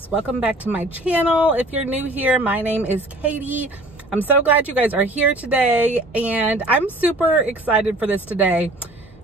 guys. Welcome back to my channel. If you're new here my name is Katie. I'm so glad you guys are here today and I'm super excited for this today.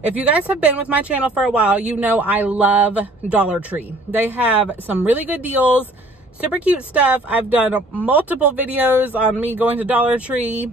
If you guys have been with my channel for a while you know I love Dollar Tree. They have some really good deals super cute stuff. I've done multiple videos on me going to Dollar Tree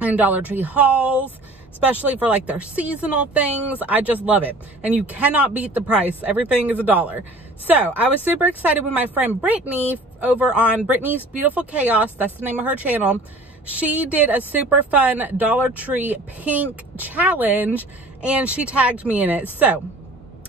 and Dollar Tree hauls especially for like their seasonal things. I just love it. And you cannot beat the price. Everything is a dollar. So I was super excited when my friend Brittany over on Brittany's Beautiful Chaos, that's the name of her channel, she did a super fun Dollar Tree pink challenge and she tagged me in it. So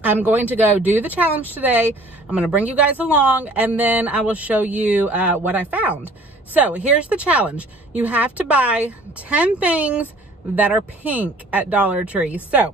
I'm going to go do the challenge today. I'm going to bring you guys along and then I will show you uh, what I found. So here's the challenge. You have to buy 10 things that are pink at Dollar Tree. So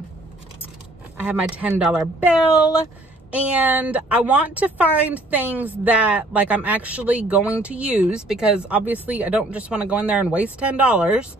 I have my $10 bill and I want to find things that like I'm actually going to use because obviously I don't just want to go in there and waste $10.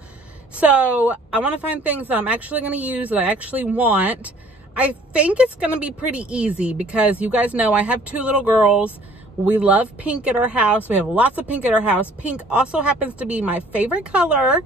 So I want to find things that I'm actually going to use that I actually want. I think it's going to be pretty easy because you guys know I have two little girls. We love pink at our house. We have lots of pink at our house. Pink also happens to be my favorite color.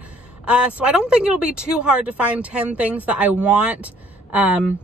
Uh, so I don't think it'll be too hard to find 10 things that I want um,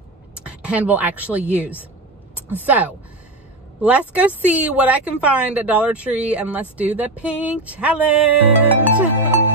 and will actually use. So let's go see what I can find at Dollar Tree and let's do the pink challenge.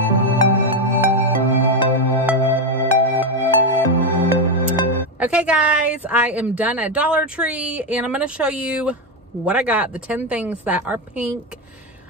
Okay guys, I am done at Dollar Tree and I'm going to show you what I got, the 10 things that are pink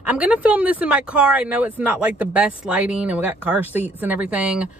I'm going to film this in my car. I know it's not like the best lighting and we got car seats and everything,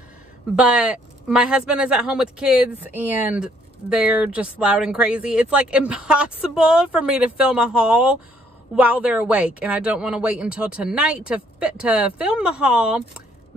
but my husband is at home with kids and they're just loud and crazy. It's like impossible for me to film a haul while they're awake. And I don't want to wait until tonight to fit to film the haul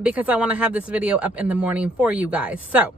because I want to have this video up in the morning for you guys. So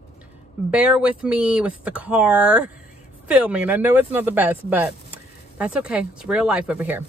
bear with me with the car filming. I know it's not the best, but that's okay. It's real life over here.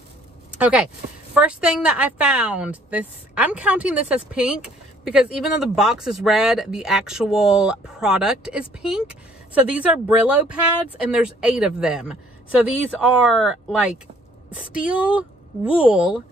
Okay, first thing that I found, this, I'm counting this as pink because even though the box is red, the actual product is pink. So these are Brillo pads and there's eight of them. So these are like steel wool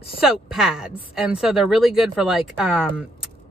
soap pads. And so they're really good for like um,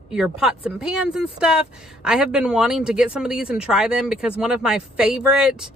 your pots and pans and stuff. I have been wanting to get some of these and try them because one of my favorite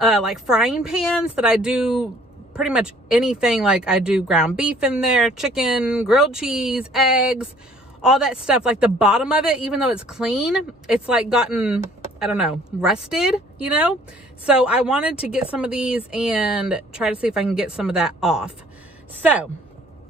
uh, like frying pans that I do pretty much anything like I do ground beef in there, chicken, grilled cheese, eggs, all that stuff. Like the bottom of it, even though it's clean, it's like gotten, I don't know, rusted, you know? So I wanted to get some of these and try to see if I can get some of that off. So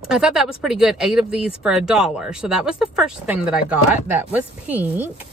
I thought that was pretty good. Eight of these for a dollar. So that was the first thing that I got. That was pink.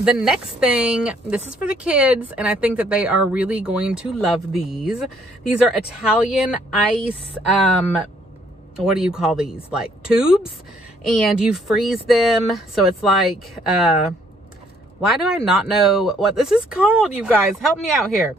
The next thing, this is for the kids, and I think that they are really going to love these. These are Italian ice, um, what do you call these? Like tubes, and you freeze them. So it's like, uh, why do I not know what this is called, you guys? Help me out here.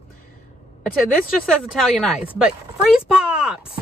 This just says Italian ice, but freeze pops.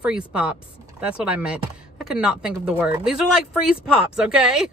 Freeze pops. That's what I meant. I could not think of the word. These are like freeze pops, okay?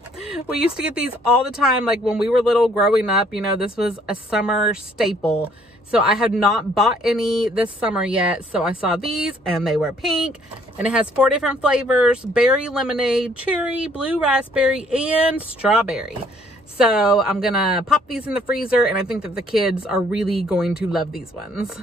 We used to get these all the time, like when we were little growing up, you know, this was a summer staple. So I had not bought any this summer yet. So I saw these and they were pink and it has four different flavors, berry lemonade, cherry, blue raspberry, and strawberry. So I'm gonna pop these in the freezer and I think that the kids are really going to love these ones.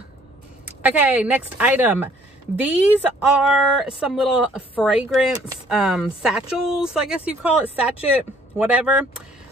Okay, next item. These are some little fragrance um, satchels, I guess you call it, sachet, whatever.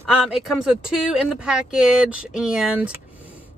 Um, it comes with two in the package and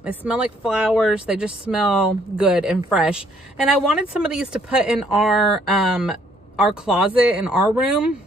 they smell like flowers. They just smell good and fresh. And I wanted some of these to put in our, um, our closet in our room.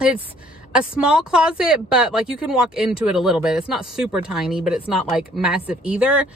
It's a small closet, but like you can walk into it a little bit. It's not super tiny, but it's not like massive either.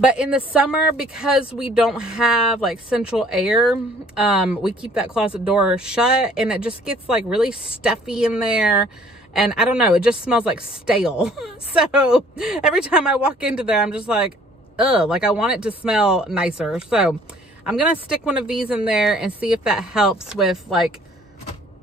But in the summer, because we don't have like central air, um, we keep that closet door shut and it just gets like really stuffy in there. And I don't know, it just smells like stale. so every time I walk into there, I'm just like, ugh, like I want it to smell nicer. So I'm going to stick one of these in there and see if that helps with like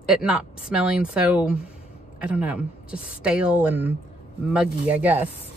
it not smelling so, I don't know, just stale and muggy, I guess.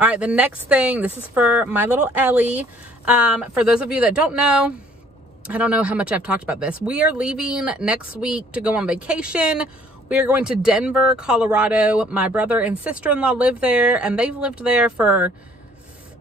All right, the next thing, this is for my little Ellie. Um, for those of you that don't know, I don't know how much I've talked about this. We are leaving next week to go on vacation. We are going to Denver, Colorado. My brother and sister-in-law live there and they've lived there for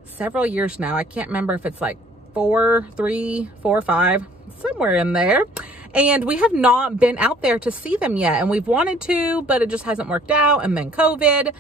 several years now. I can't remember if it's like four, three, four, five, somewhere in there. And we have not been out there to see them yet. And we've wanted to, but it just hasn't worked out. And then COVID.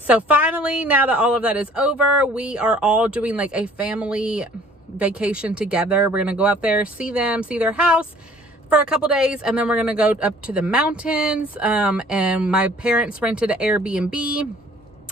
So finally, now that all of that is over, we are all doing like a family vacation together. We're going to go out there, see them, see their house for a couple days. And then we're going to go up to the mountains. Um, and my parents rented an Airbnb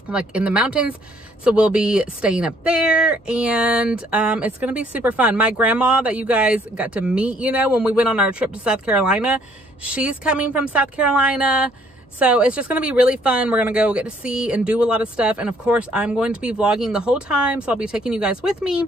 like in the mountains. So we'll be staying up there and um, it's going to be super fun. My grandma that you guys got to meet, you know, when we went on our trip to South Carolina, she's coming from South Carolina. So it's just going to be really fun. We're going to go get to see and do a lot of stuff. And of course, I'm going to be vlogging the whole time. So I'll be taking you guys with me.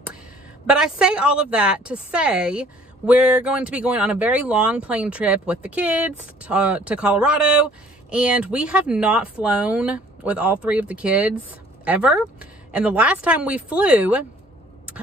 But I say all of that to say we're going to be going on a very long plane trip with the kids to, to Colorado. And we have not flown with all three of the kids ever. And the last time we flew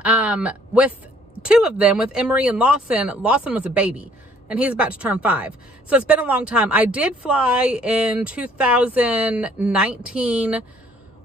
um, with two of them, with Emery and Lawson, Lawson was a baby and he's about to turn five. So it's been a long time. I did fly in 2019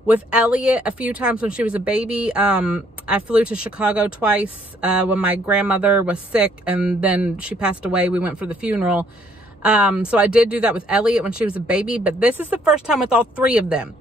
with Elliot a few times when she was a baby. Um, I flew to Chicago twice uh, when my grandmother was sick and then she passed away. We went for the funeral. Um, so I did do that with Elliot when she was a baby, but this is the first time with all three of them.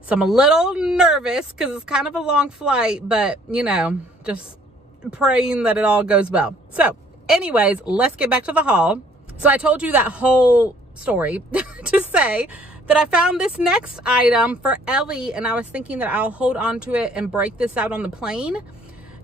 So I'm a little nervous because it's kind of a long flight, but you know, just praying that it all goes well. So anyways, let's get back to the haul. So I told you that whole story to say that I found this next item for Ellie and I was thinking that I'll hold on to it and break this out on the plane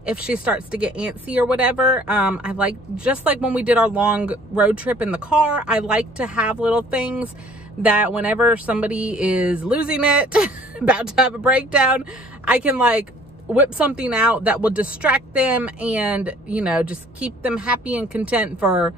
if she starts to get antsy or whatever. Um, I like, just like when we did our long road trip in the car, I like to have little things that whenever somebody is losing it, about to have a breakdown, I can like whip something out that will distract them and, you know, just keep them happy and content for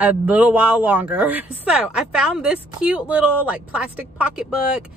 a little while longer. So I found this cute little like plastic pocketbook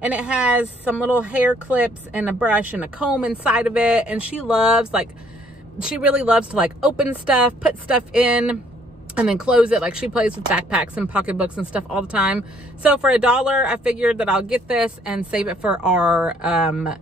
and it has some little hair clips and a brush and a comb inside of it. And she loves like, she really loves to like open stuff, put stuff in and then close it. Like she plays with backpacks and pocketbooks and stuff all the time. So for a dollar, I figured that I'll get this and save it for our um,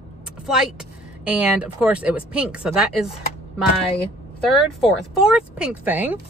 flight. And of course it was pink. So that is my third, fourth, fourth pink thing.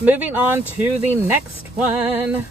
Moving on to the next one.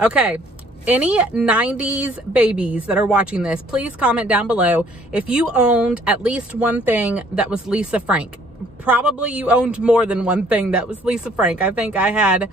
Okay, any 90s babies that are watching this, please comment down below if you owned at least one thing that was Lisa Frank. Probably you owned more than one thing that was Lisa Frank. I think I had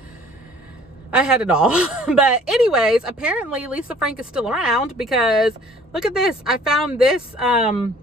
I had it all. but anyways, apparently Lisa Frank is still around because look at this. I found this um,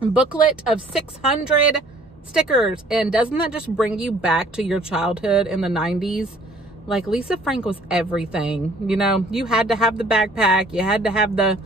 booklet of 600 stickers. And doesn't that just bring you back to your childhood in the 90s? Like Lisa Frank was everything. You know, you had to have the backpack, you had to have the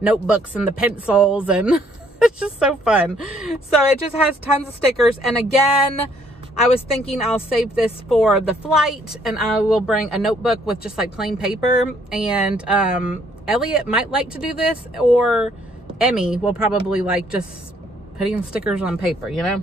notebooks and the pencils and it's just so fun. So it just has tons of stickers. And again, I was thinking I'll save this for the flight and I will bring a notebook with just like plain paper. And um, Elliot might like to do this or Emmy will probably like just putting stickers on paper, you know?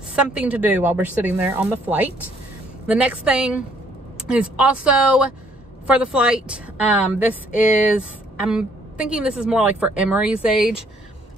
Something to do while we're sitting there on the flight. The next thing is also for the flight. Um, this is, I'm thinking this is more like for Emery's age.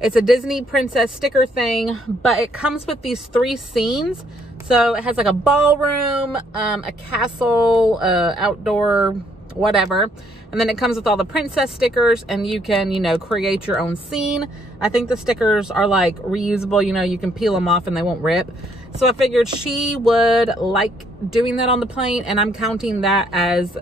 It's a Disney princess sticker thing, but it comes with these three scenes. So it has like a ballroom, um, a castle, uh, outdoor, whatever. And then it comes with all the princess stickers and you can, you know, create your own scene. I think the stickers are like reusable, you know, you can peel them off and they won't rip. So I figured she would like doing that on the plane and I'm counting that as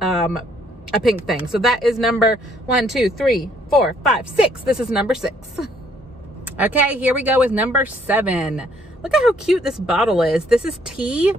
um, a pink thing. So that is number one, two, three, four, five, six. This is number six. okay, here we go with number seven. Look at how cute this bottle is. This is tea.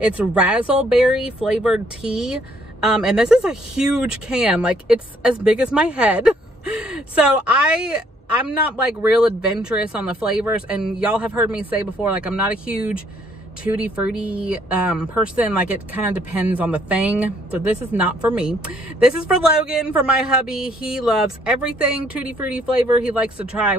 It's razzleberry flavored tea. Um, and this is a huge can, like it's as big as my head. so I, I'm not like real adventurous on the flavors and y'all have heard me say before, like I'm not a huge tutti frutti um, person. Like it kind of depends on the thing. So this is not for me. This is for Logan, for my hubby. He loves everything tutti frutti flavor. He likes to try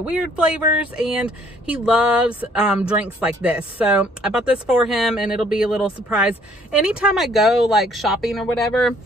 weird flavors and he loves um, drinks like this. So I bought this for him and it'll be a little surprise. Anytime I go like shopping or whatever,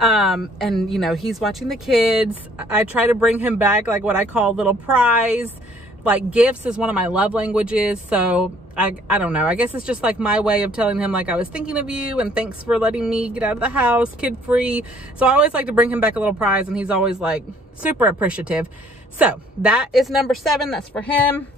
um, and you know, he's watching the kids, I try to bring him back like what I call little prize like gifts is one of my love languages. So I, I don't know. I guess it's just like my way of telling him like I was thinking of you and thanks for letting me get out of the house kid free. So I always like to bring him back a little prize and he's always like super appreciative. So that is number seven. That's for him.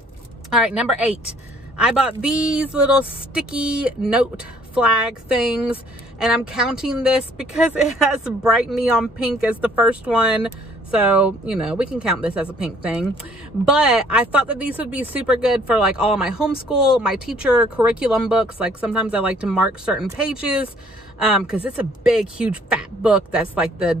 All right, number eight. I bought these little sticky note flag things and I'm counting this because it has bright neon pink as the first one so, you know, we can count this as a pink thing. But I thought that these would be super good for like all my homeschool, my teacher curriculum books. Like sometimes I like to mark certain pages because um, it's a big, huge, fat book that's like the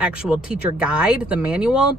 actual teacher guide, the manual.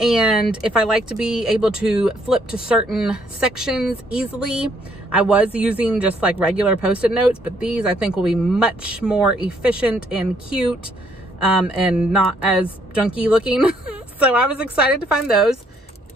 And if I like to be able to flip to certain sections easily, I was using just like regular post-it notes, but these I think will be much more efficient and cute um, and not as junky looking. so I was excited to find those.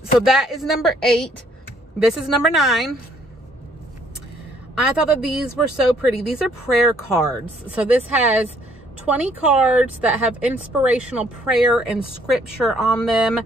So that is number eight. This is number nine. I thought that these were so pretty. These are prayer cards. So this has 20 cards that have inspirational prayer and scripture on them.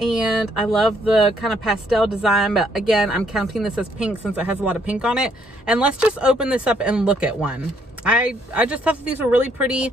And I love the kind of pastel design. But again, I'm counting this as pink since it has a lot of pink on it. And let's just open this up and look at one. I, I just thought that these were really pretty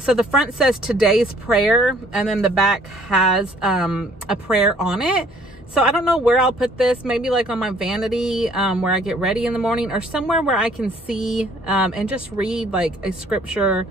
so the front says today's prayer and then the back has um, a prayer on it. So i don't know where i'll put this maybe like on my vanity um, where i get ready in the morning or somewhere where i can see um, and just read like a scripture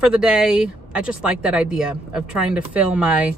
for the day. I just like that idea of trying to fill my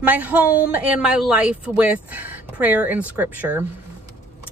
my home and my life with prayer and scripture.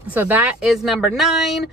So that is number nine.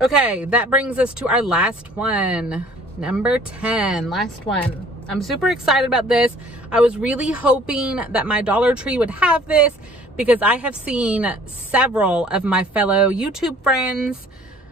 Okay that brings us to our last one Number 10, last one. I'm super excited about this. I was really hoping that my Dollar Tree would have this because I have seen several of my fellow YouTube friends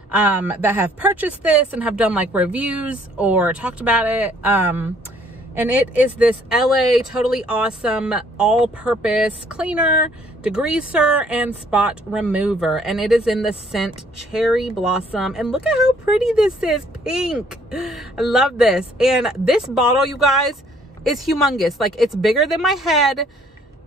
um, that have purchased this and have done like reviews or talked about it. Um, and it is this LA Totally Awesome all-purpose cleaner, degreaser, and spot remover. And it is in the scent Cherry Blossom. And look at how pretty this is, pink. I love this. And this bottle, you guys, is humongous. Like, it's bigger than my head.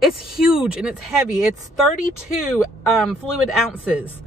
It's huge and it's heavy. It's 32 um, fluid ounces.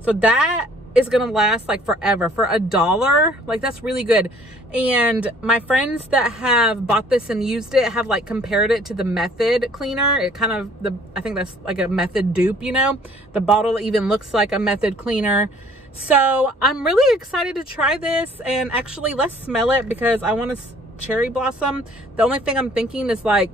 So that is gonna last like forever for a dollar like that's really good and my friends that have bought this and used it have like compared it to the method cleaner. It kind of the i think that's like a method dupe you know? The bottle even looks like a method cleaner. So i'm really excited to try this and actually let's smell it because i want to cherry blossom. The only thing i'm thinking is like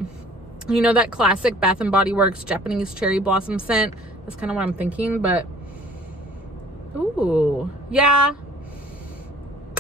you know that classic bath and body works japanese cherry blossom scent? That's kind of what i'm thinking but Ooh, yeah.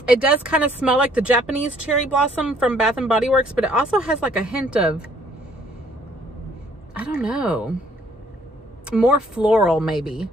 It does kind of smell like the Japanese cherry blossom from Bath and Body Works, but it also has like a hint of, I don't know, more floral maybe.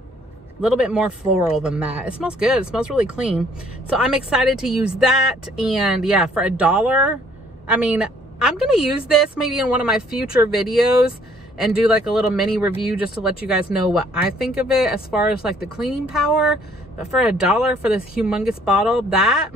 A little bit more floral than that. It smells good. It smells really clean. So I'm excited to use that. And yeah, for a dollar, I mean, I'm going to use this maybe in one of my future videos and do like a little mini review just to let you guys know what I think of it as far as like the cleaning power. But for a dollar for this humongous bottle, that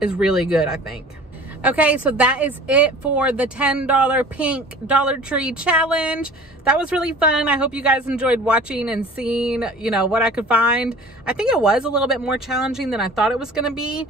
is really good, I think. Okay, so that is it for the $10 pink Dollar Tree challenge. That was really fun. I hope you guys enjoyed watching and seeing, you know, what I could find. I think it was a little bit more challenging than I thought it was going to be.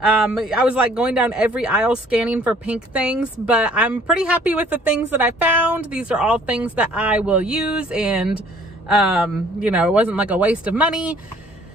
Um, I was like going down every aisle scanning for pink things, but I'm pretty happy with the things that I found. These are all things that I will use and, um, you know, it wasn't like a waste of money.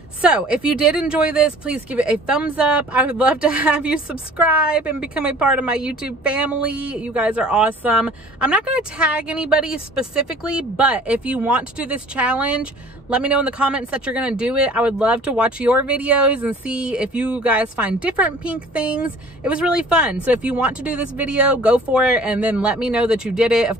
So if you did enjoy this, please give it a thumbs up. I would love to have you subscribe and become a part of my YouTube family. You guys are awesome. I'm not going to tag anybody specifically, but if you want to do this challenge, let me know in the comments that you're going to do it. I would love to watch your videos and see if you guys find different pink things. It was really fun. So if you want to do this video, go for it and then let me know that you did it, of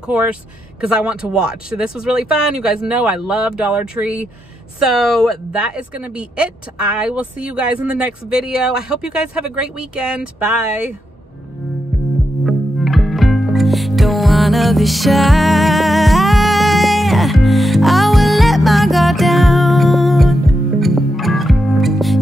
course, because I want to watch. So this was really fun. You guys know I love Dollar Tree. So that is going to be it. I will see you guys in the next video. I hope you guys have a great weekend. Bye. Don't wanna be shy. I will let my guard down.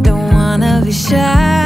Don't wanna be shy.